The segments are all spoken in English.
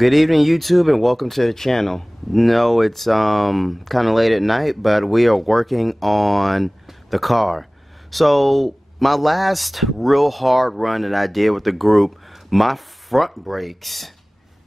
Good evening YouTube and welcome to the channel. No, it's um, kind of late at night, but we are working on the car. So my last real hard run that I did with the group, my front brakes,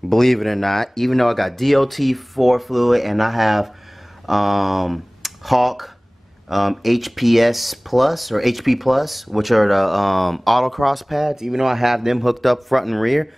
believe it or not, even though I got DOT 4 fluid and I have um, Hawk um, HPS Plus or HP Plus, which are the um, autocross pads, even though I have them hooked up front and rear,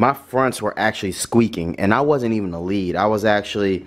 my fronts were actually squeaking and I wasn't even the lead. I was actually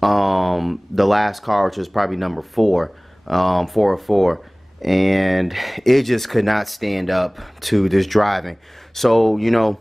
um, the last car, which was probably number four, um, 404 and it just could not stand up to this driving. So, you know,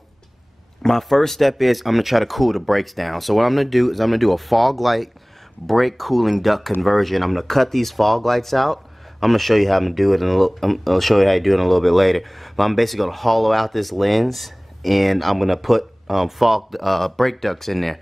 my first step is I'm gonna try to cool the brakes down. So what I'm gonna do is I'm gonna do a fog light brake cooling duct conversion. I'm gonna cut these fog lights out. I'm gonna show you how I'm gonna do it in a little. I'll show you how to do it a little bit later. But I'm basically gonna hollow out this lens and I'm gonna put um, fog uh, brake ducts in there.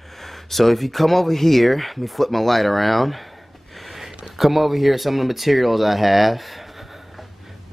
So if you come over here, let me flip my light around. Come over here, some of the materials I have.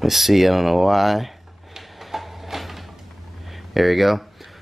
Let's see, I don't know why. There we go.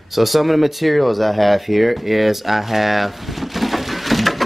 So some of the materials I have here is I have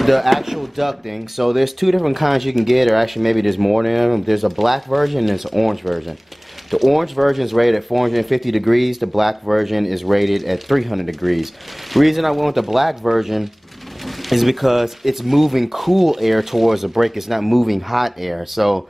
the actual ducting. So there's two different kinds you can get, or actually maybe there's more than them. There's a black version and there's an orange version. The orange version is rated at 450 degrees. The black version is rated at 300 degrees. Reason I went with the black version is because it's moving cool air towards the brake. It's not moving hot air. So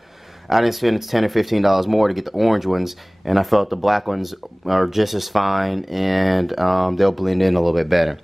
I didn't spend 10 or 15 dollars more to get the orange ones and I felt the black ones are just as fine and um, they'll blend in a little bit better.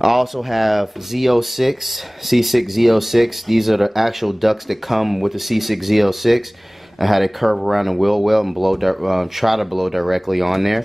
I also have Z06, C6 Z06. These are the actual ducts that come with the C6 Z06. I had it curve around the wheel well and blow, uh, try to blow directly on there.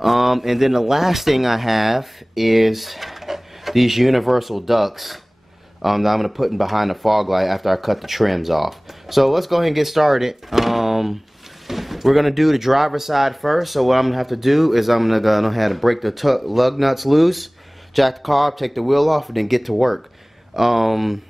Um, and then the last thing I have is these universal ducts um, that I'm going to put in behind the fog light after I cut the trims off. So let's go ahead and get started. Um, we're going to do the driver's side first. So what I'm going to have to do is I'm going to go ahead and break the lug nuts loose, jack the car up, take the wheel off, and then get to work. Um,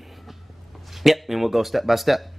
yep, and we'll go step by step.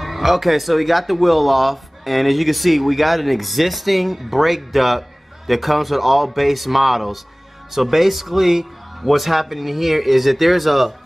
Okay, so we got the wheel off, and as you can see, we got an existing brake duct that comes with all base models. So basically, what's happening here is that there's a,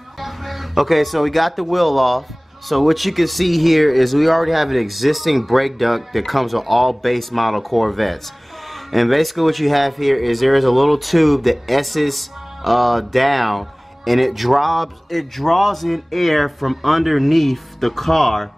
okay, so we got the wheel off. So what you can see here is we already have an existing brake duct that comes with all base model Corvettes. And basically what you have here is there is a little tube that S's uh, down and it drops it draws in air from underneath the car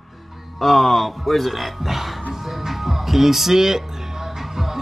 um, where's it at? Can you see it?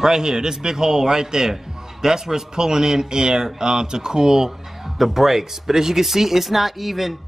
Right here, this big hole right there. That's where it's pulling in air um, to cool the brakes. But as you can see, it's not even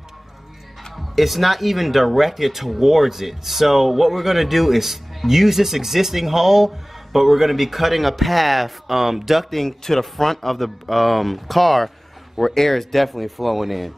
it's not even directed towards it. So what we're gonna do is use this existing hole, but we're gonna be cutting a path, um, ducting to the front of the um, car where air is definitely flowing in.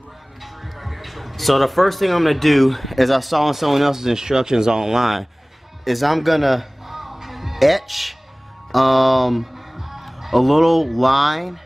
So the first thing I'm gonna do, as I saw in someone else's instructions online, is I'm gonna etch um, a little line.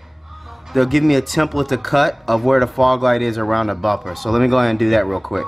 They'll give me a template to cut of where the fog light is around the bumper. So let me go ahead and do that real quick.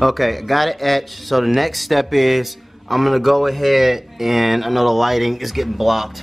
Okay, I got it etched. So the next step is I'm gonna go ahead and I know the lighting is getting blocked,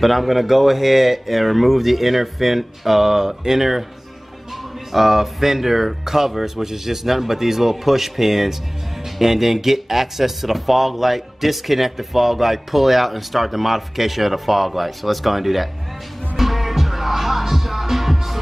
but I'm gonna go ahead and remove the inner fin, uh, inner uh, fender covers, which is just nothing but these little push pins, and then get access to the fog light, disconnect the fog light, pull it out, and start the modification of the fog light. So let's go and do that.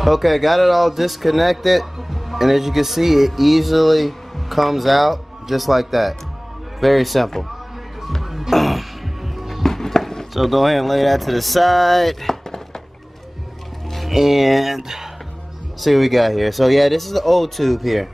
Okay, got it all disconnected, and as you can see, it easily comes out just like that. Very simple. so go ahead and lay that to the side, and see what we got here. So yeah, this is the old tube here.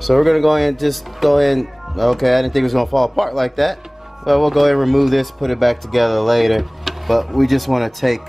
So we're gonna go ahead and just go in. Okay, I didn't think it was gonna fall apart like that. But we'll go ahead and remove this, put it back together later. But we just wanna take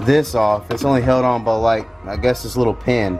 this off. It's only held on by like, I guess this little pin.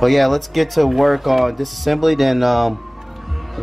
But yeah, let's get to work on disassembly. Then um,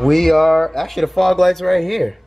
we are, actually the fog light's right here.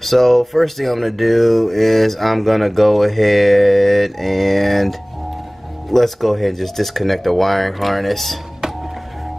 So first thing I'm gonna do is I'm gonna go ahead and let's go ahead and just disconnect the wiring harness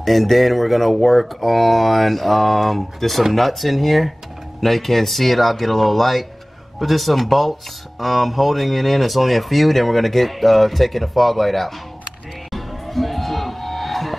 and then we're gonna work on um, there's some nuts in here now you can't see it I'll get a little light but there's some bolts um, holding it in. It's only a few. Then we're gonna get uh, taking the fog light out.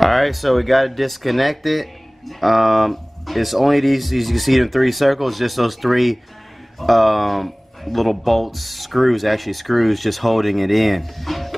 All right, so we got it disconnected. Um, it's only these, as you can see in three circles, just those three um, little bolts, screws, actually screws, just holding it in.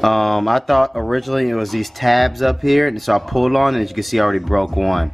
Um, I thought originally it was these tabs up here, and so I pulled on, and as you can see, I already broke one.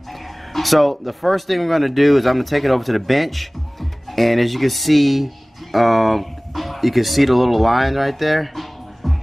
So the first thing we're going to do is I'm going to take it over to the bench, and as you can see, um, you can see the little line right there.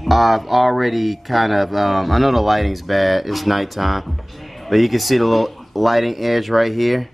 I've already kind of, um, I know the lighting's bad, it's nighttime, but you can see the little lighting edge right here,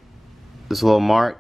this little mark.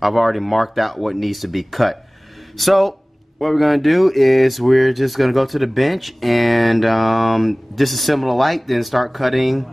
I've already marked out what needs to be cut. So what we're gonna do is we're just gonna go to the bench and um, disassemble the light, then start cutting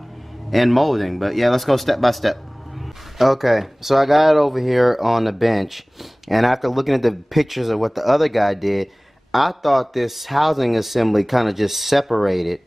and molding. But yeah, let's go step by step. Okay, so I got it over here on the bench, and after looking at the pictures of what the other guy did, I thought this housing assembly kind of just separated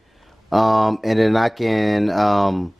um, and then I can um,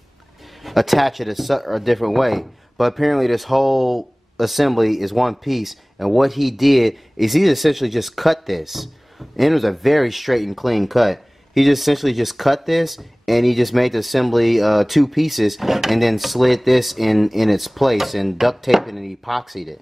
attach it a, a, different way. But apparently this whole assembly is one piece and what he did is he essentially just cut this and it was a very straight and clean cut. He just essentially just cut this and he just made the assembly uh, two pieces and then slid this in, in its place and duct taped it and epoxied it.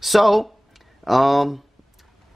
So, um,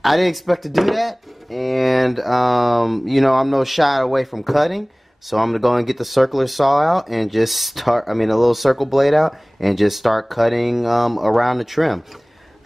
I didn't expect to do that, and um, you know I'm no shy away from cutting, so I'm gonna go and get the circular saw out and just start. I mean a little circle blade out and just start cutting um, around the trim.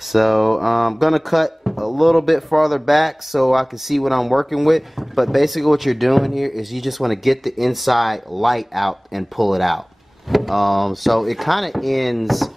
So I'm um, gonna cut a little bit farther back so I can see what I'm working with. But basically what you're doing here is you just want to get the inside light out and pull it out. Um, so it kind of ends,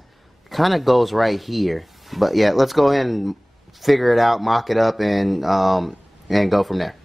kind of goes right here. But yeah, let's go ahead and figure it out, mock it up, and um, and go from there.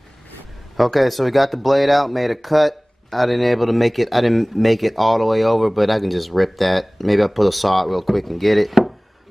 Okay, so we got the blade out, made a cut. I didn't able to make it. I didn't make it all the way over, but I can just rip that. Maybe I'll put a saw out real quick and get it.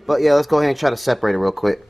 But yeah, let's go ahead and try to separate it real quick.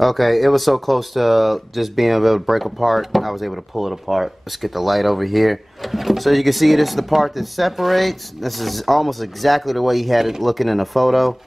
Okay, it was so close to just being able to break apart. I was able to pull it apart. Let's get the light over here. So you can see this is the part that separates. This is almost exactly the way he had it looking in the photo.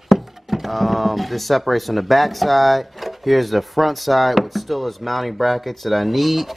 Um, this separates from the back side. Here's the front side, which still has mounting brackets that I need.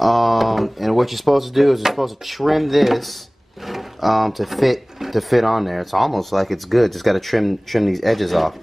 Um, and what you're supposed to do is you're supposed to trim this um, to fit to fit on there. It's almost like it's good. Just got to trim trim these edges off.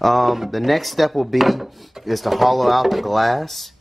Um, the next step will be is to hollow out the glass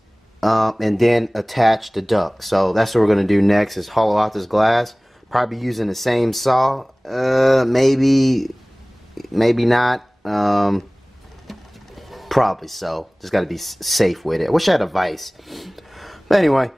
um, and then attach the duct. So that's what we're going to do next is hollow out this glass. Probably using the same saw. Uh, maybe, maybe not. Um, probably so. Just got to be safe with it. Wish I had a vise. But anyway,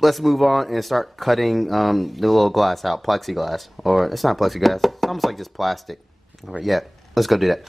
let's move on and start cutting um, the little glass out, plexiglass. Or it's not plexiglass. It's almost like just plastic. All right, yeah. Let's go do that.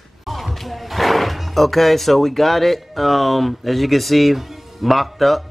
Okay, so we got it. Um, as you can see, mocked up.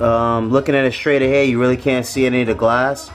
Um, looking at it straight ahead, you really can't see any of the glass.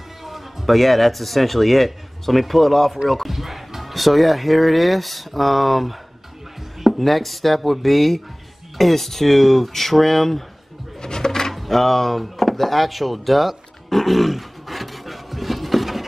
But yeah, that's essentially it. So let me pull it off real quick. So yeah, here it is. Um, next step would be is to trim um, the actual duct and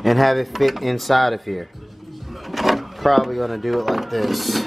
have it fit inside of here. Probably gonna do it like this.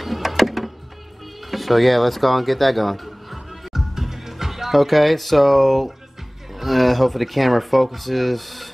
So yeah, let's go and get that going. Okay, so uh, hopefully the camera focuses.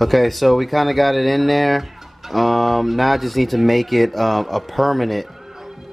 Okay, so we kind of got it in there. Um, now I just need to make it um, a permanent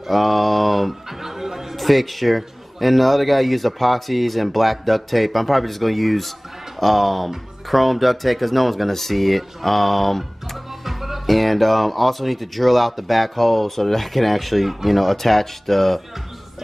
um, fixture. And the other guy used epoxies and black duct tape. I'm probably just going to use um, chrome duct tape because no one's going to see it. Um, and um, also need to drill out the back hole so that I can actually, you know, attach the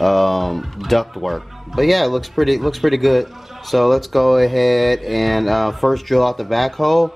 um, duct work. But yeah, it looks pretty, looks pretty good. So let's go ahead and uh, first drill out the back hole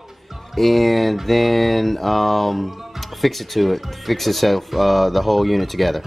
and then um, fix it to it, fix itself, uh, the whole unit together.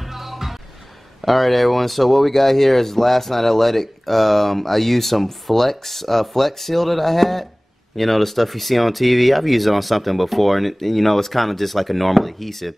Alright everyone, so what we got here is last night I let it, um, I used some Flex, uh, Flex Seal that I had. You know, the stuff you see on TV, I've used it on something before and, it, and you know, it's kind of just like a normal adhesive.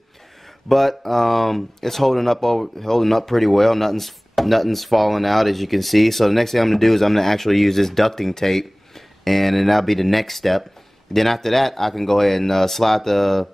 But um, it's holding up over, holding up pretty well, nothing's, nothing's falling out as you can see. So the next thing I'm to do is I'm to actually use this ducting tape and then that'll be the next step. Then after that, I can go ahead and uh, slide the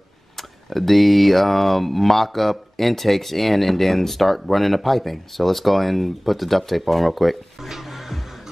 the um, mock-up intakes in and then start running the piping. So let's go and put the duct tape on real quick.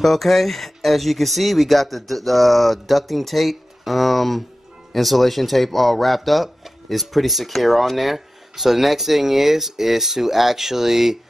Okay, as you can see, we got the, the ducting tape, um, insulation tape all wrapped up. It's pretty secure on there. So the next thing is, is to actually,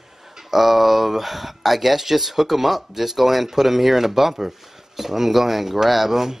uh, I guess just hook them up. Just go ahead and put them here in the bumper. So I'm going to grab them.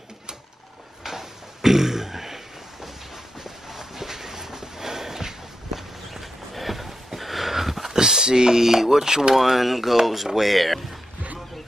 Let's see which one goes where.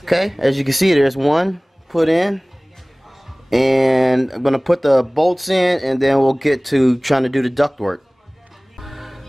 Okay, as you can see, there's one put in. And I'm going to put the bolts in and then we'll get to trying to do the duct work.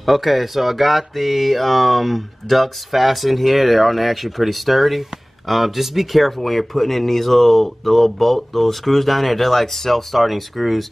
Okay, so I got the um, ducts fastened here. They are actually pretty sturdy. Um, just be careful when you're putting in these little the little bolt little screws down there. They're like self-starting screws,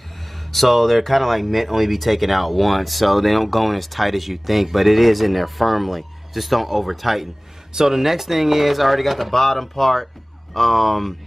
so they're kind of like meant only be taken out once, so they don't go in as tight as you think. But it is in there firmly. Just don't over tighten. So the next thing is I already got the bottom part um,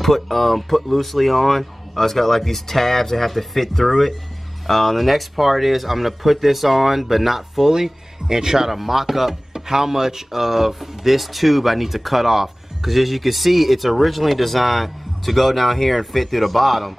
put um, put loosely on. Uh, it's got like these tabs that have to fit through it. Uh, the next part is I'm gonna put this on, but not fully, and try to mock up how much of this tube I need to cut off. Because as you can see, it's originally designed to go down here and fit through the bottom.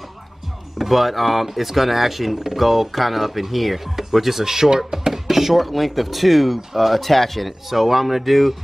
But um, it's gonna actually go kind of up in here with just a short, short length of tube uh, attaching it. So what I'm gonna do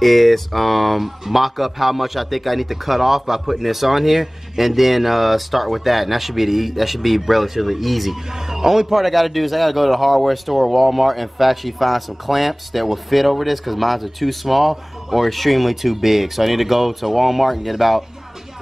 is um, mock up how much I think I need to cut off by putting this on here and then uh, start with that. And that should be the, that should be relatively easy. Only part I got to do is I got to go to the hardware store Walmart and actually find some clamps that will fit over this because mine are too small or extremely too big. So I need to go to Walmart and get about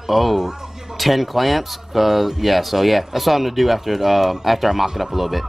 oh 10 clamps uh, yeah so yeah. That's what I'm gonna do after um, after I mock it up a little bit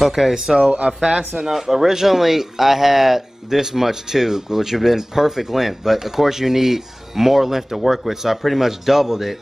Okay, so I fastened up. Originally, I had this much tube, which would have been perfect length. But of course, you need more length to work with. So I pretty much doubled it.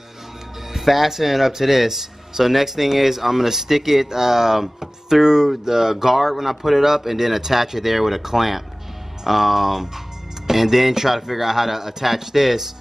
Fasten it up to this. So next thing is I'm gonna stick it um, through the guard when I put it up, and then attach it there with a clamp. Um, and then try to figure out how to attach this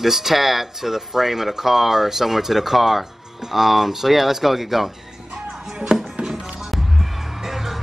this tab to the frame of the car or somewhere to the car. Um, so yeah, let's go get going.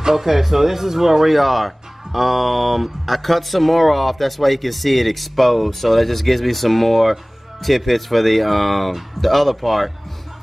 Okay, so this is where we are. Um, I cut some more off. That's why you can see it exposed. So that just gives me some more tidbits for the um, the other part.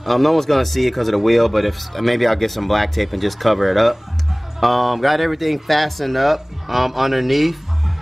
Um, no one's gonna see it because of the wheel, but if maybe I'll get some black tape and just cover it up. Um, got everything fastened up um, underneath.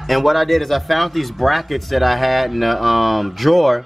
And what I did is I found these brackets that I had in the um, drawer,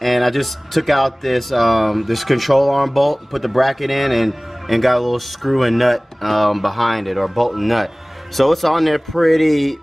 and I just took out this um, this control arm bolt, put the bracket in, and and got a little screw and nut um, behind it or bolt and nut. So it's on there pretty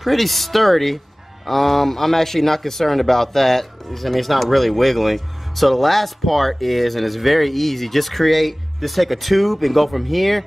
pretty sturdy. Um, I'm actually not concerned about that. I mean it's not really wiggling. So the last part is and it's very easy just create just take a tube and go from here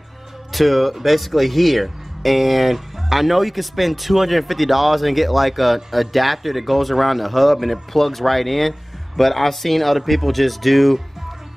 to basically here. And I know you can spend $250 and get like a adapter that goes around the hub and it plugs right in but I've seen other people just do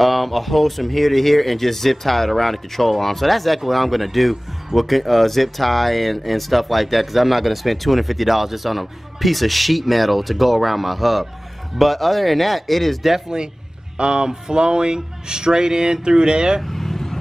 um, a hose from here to here and just zip tie it around the control arm. So that's exactly what I'm going to do with uh, zip tie and, and stuff like that because I'm not going to spend $250 just on a piece of sheet metal to go around my hub. But other than that, it is definitely um, flowing straight in through there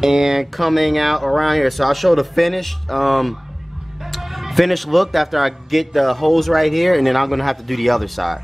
and coming out around here. So I'll show the finished um, finished look after I get the hose right here and then I'm going to have to do the other side.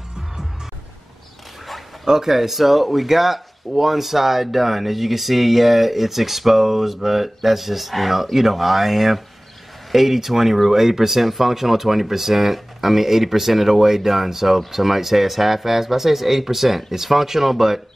Okay, so we got one side done. As you can see, yeah, it's exposed, but that's just, you know, you know how I am. 80-20 rule, 80% functional, 20%, I mean 80% of the way done. So some might say it's half-assed, but I say it's 80%. It's functional, but,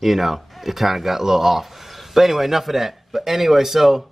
you know, it kind of got a little off. But anyway, enough of that. But anyway, so,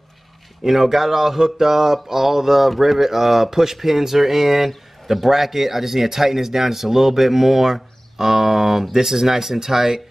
you know, got it all hooked up. All the rivet, uh, push pins are in. The bracket, I just need to tighten this down just a little bit more. Um, this is nice and tight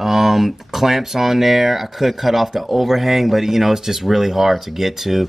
um, clamps on there. I could cut off the overhang, but you know, it's just really hard to get to.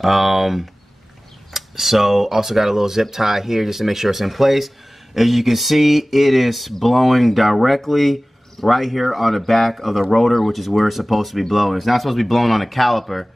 Um, so also got a little zip tie here just to make sure it's in place. As you can see, it is blowing directly right here on the back of the rotor, which is where it's supposed to be blowing. It's not supposed to be blowing on a caliper,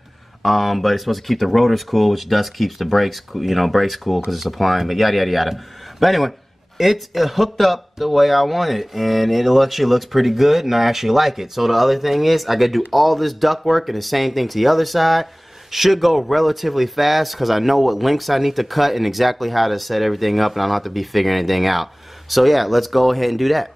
um, but it's supposed to keep the rotors cool, which does keeps the brakes, cool, you know, brakes cool because it's applying, but yada, yada, yada. But anyway, it's it hooked up the way I want it and it actually looks pretty good and I actually like it. So the other thing is I gotta do all this duct work and the same thing to the other side. Should go relatively fast because I know what links I need to cut and exactly how to set everything up and I don't have to be figuring anything out. So yeah, let's go ahead and do that.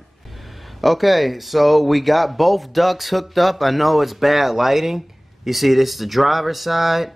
Okay, so we got both ducts hooked up. I know it's bad lighting. You see this is the driver's side.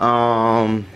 Um,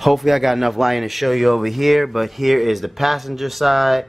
Hopefully I got enough lighting to show you over here, but here is the passenger side.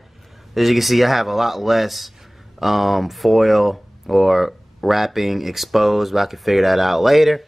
As you can see, I have a lot less um, foil or wrapping exposed, but I can figure that out later.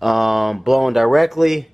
Um, blowing directly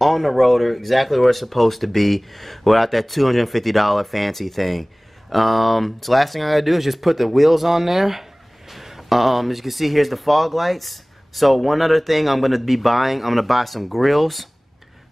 on the rotor, exactly where it's supposed to be, without that $250 fancy thing. Um, so last thing I gotta do is just put the wheels on there. Um, as you can see, here's the fog lights. So one other thing I'm gonna be buying, I'm gonna buy some grills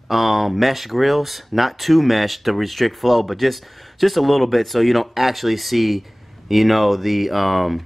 um, mesh grills, not too mesh to restrict flow, but just just a little bit so you don't actually see, you know, the um,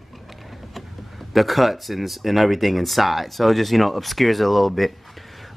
the cuts and, and everything inside. So it just, you know, obscures it a little bit.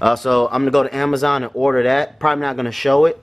Uh, so I'm gonna go to Amazon and order that. Probably not gonna show it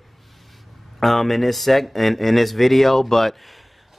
um, in this sec in, in this video, but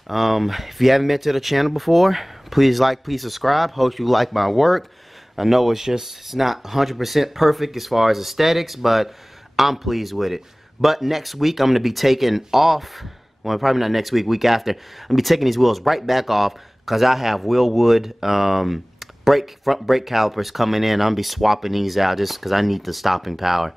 um, if you haven't been to the channel before, please like, please subscribe. Hope you like my work. I know it's just it's not 100% perfect as far as aesthetics, but I'm pleased with it. But next week, I'm going to be taking off, well, probably not next week, week after, I'm going to be taking these wheels right back off because I have Wilwood um, brake, front brake calipers coming in. I'm going to be swapping these out just because I need the stopping power.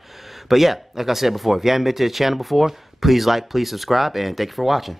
But yeah, like I said before, if you haven't been to the channel before, please like, please subscribe, and thank you for watching.